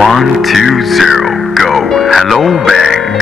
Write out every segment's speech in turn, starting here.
120 Go. Hello Bank.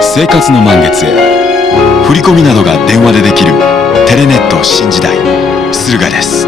生活の満月へ振り込みなどが電話でできるテレネット新時代駿河です。